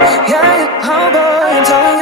Yeah, you're humble and told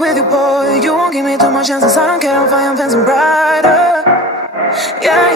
with you, boy. You won't give me too much chances. I don't care. I'm flying fancy brighter. Yeah,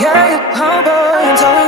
yeah, yeah. Oh boy, I'm telling.